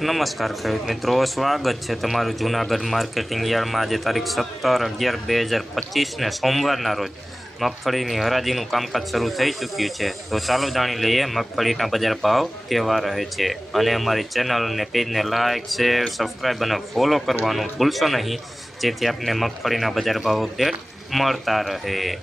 નમસ્કાર ખેડૂત મિત્રો, સ્વાગત છે તમારું જૂનાગઢ માર્કેટિંગ યાર્ડમાં. આજે તારીખ સત્તર અગિયાર બે હજાર પચીસને સોમવારના રોજ મગફળીની હરાજીનું કામકાજ શરૂ થઈ ચૂક્યું છે. તો ચાલો જાણી લઈએ મગફળીના બજાર ભાવ કેવા રહે છે. અને અમારી ચેનલ અને પેજને લાઇક શેર સબસ્ક્રાઈબ અને ફોલો કરવાનું ભૂલશો નહીં, જેથી આપને મગફળીના બજાર ભાવ અપડેટ મળતા રહે.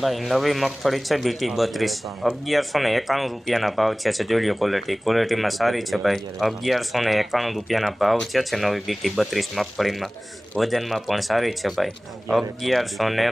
ભાઈ, નવી મગફળી છે બીટી બત્રીસ. અગિયારસો ને એકાણું રૂપિયાના ભાવ છે છે. જોઈ લો ક્વોલિટી ક્વોલિટીમાં સારી છે ભાઈ. અગિયારસો ને એકાણું રૂપિયાના ભાવ છે છે નવી બીટી બત્રીસ મગફળીમાં. વજનમાં પણ સારી છે ભાઈ. અગિયારસો ને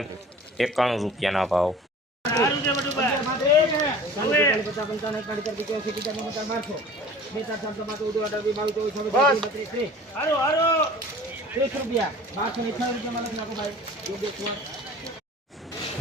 એકાણું રૂપિયાના ભાવ.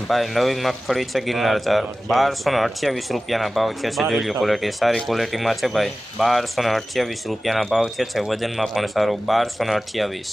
ભાઈ. નવી મગફળી છે ગિરનાર ચાર. બારસો ને અઠ્યાવીસ રૂપિયાના ભાવ છે છે, જોઈ લો ક્વોલિટી સારી ક્વોલિટીમાં છે ભાઈ. બારસો ને અઠ્યાવીસ રૂપિયાના ભાવ છે છે, વજનમાં પણ સારું. બારસો ને અઠ્યાવીસ.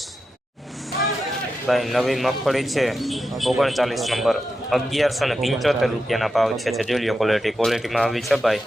ભાઈ નવી મગફળી છે ઓગણચાલીસ નંબર. અગિયારસો ને પંચોતેર રૂપિયાના ભાવ છે છે, જોઈ લો ક્વોલિટી ક્વોલિટીમાં આવી છે ભાઈ.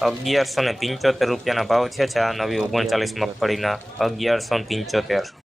અગિયારસો ને પંચોતેર રૂપિયાના ભાવ છે છે, આ નવી ઓગણચાલીસ મગફળીના અગિયારસો ને પંચોતેર.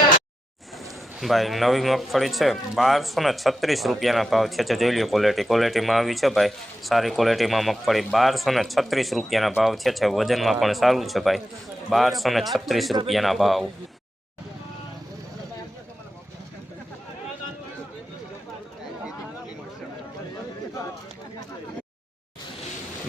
ભાઈ, નવી મગફળી છે. બારસો ને છત્રીસ રૂપિયાના ભાવ છે છે. જોઈ લો ક્વોલિટી ક્વોલિટીમાં આવી છે ભાઈ. સારી ક્વોલિટીમાં મગફળી બારસો ને છત્રીસ રૂપિયાના ભાવ છે છે. વજનમાં પણ સારું છે ભાઈ. બારસો ને છત્રીસ રૂપિયાના ભાવ.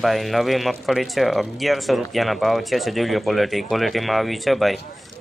ભાઈ, નવી મગફળી છે. અગિયારસો રૂપિયાના ભાવ છે. જોઈ લો ક્વોલિટી ક્વોલિટીમાં આવી છે ભાઈ.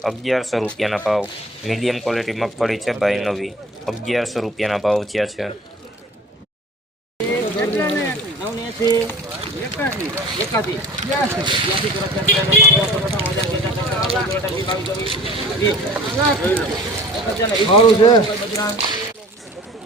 અગિયારસો રૂપિયાના ભાવ. મીડિયમ ક્વોલિટી મગફળી છે ભાઈ નવી. અગિયારસો રૂપિયાના ભાવ થયા છે.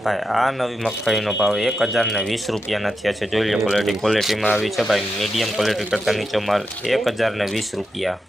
ભાઈ, આ નવી મગફળીનો ભાવ એક હજાર ને વીસ રૂપિયાના થયા છે. જોઈ લો ક્વોલિટી ક્વોલિટીમાં આવી છે ભાઈ. મીડિયમ ક્વોલિટી કરતાં નીચો માલ એક હજાર ને વીસ રૂપિયા.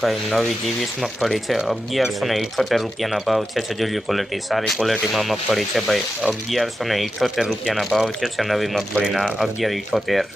ભાઈ નવી જીવીસ મગફળી છે? અગિયારસો ને ઇઠોતેર રૂપિયાના ભાવ છે છે જોઈ ક્વોલિટી. સારી ક્વોલિટીમાં મગફળી છે ભાઈ. અગિયારસો ને ઇઠોતેર રૂપિયાના ભાવ છે છે નવી મગફળીના. અગિયાર ઇઠોતેર.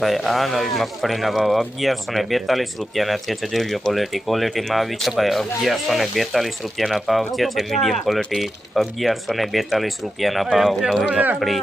ભાઈ, આ નવી મગફળીના ભાવ અગિયારસો ને બેતાલીસ રૂપિયાના થયા છે જોઈ લો ક્વોલિટી. ક્વોલિટીમાં આવી છે ભાઈ, અગિયારસો ને બેતાલીસ રૂપિયાના ભાવ છે છે મીડિયમ ક્વોલિટી. અગિયારસો ને બેતાલીસ રૂપિયાના ભાવ નવી મગફળી.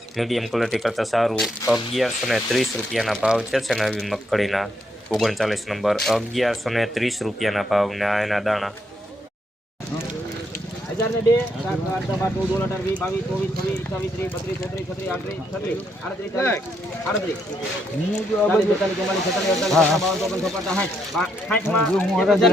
મીડિયમ ક્વોલિટી કરતાં સારું અગિયારસો ને ત્રીસ રૂપિયાના ભાવ છે છે નવી મગફળીના. ઓગણચાલીસ નંબર અગિયારસો ને ત્રીસ રૂપિયાના ભાવ ને આ એના દાણા. હજાર ને બે સાત આઠ દસ બાર ચૌદ અઢાર વીસ બાવીસ ચોવીસ છવ્વીસ અઠ્યાવીસ ત્રીસ બત્રીસ ચોત્રીસ છત્રીસ આડત્રીસ છત્રીસ આડત્રીસ આડત્રીસ. ચાલીસ બેતાલીસ ચુમ્માલીસ છેતાલીસ અડતાલીસ બાવન ચોપન છપ્પન સાઠ સાઠમાં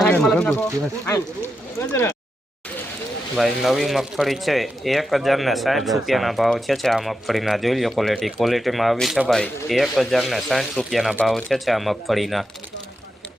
સાઠમાં લખી નાખો સાઠ. ભાઈ, નવી મગફળી છે. એક હજાર ને સાઠ રૂપિયાના ભાવ છે છે આ મગફળીના. જોઈ લો ક્વોલિટી ક્વોલિટીમાં આવી છે ભાઈ. એક હજાર ને સાઠ રૂપિયાના ભાવ છે છે આ મગફળીના.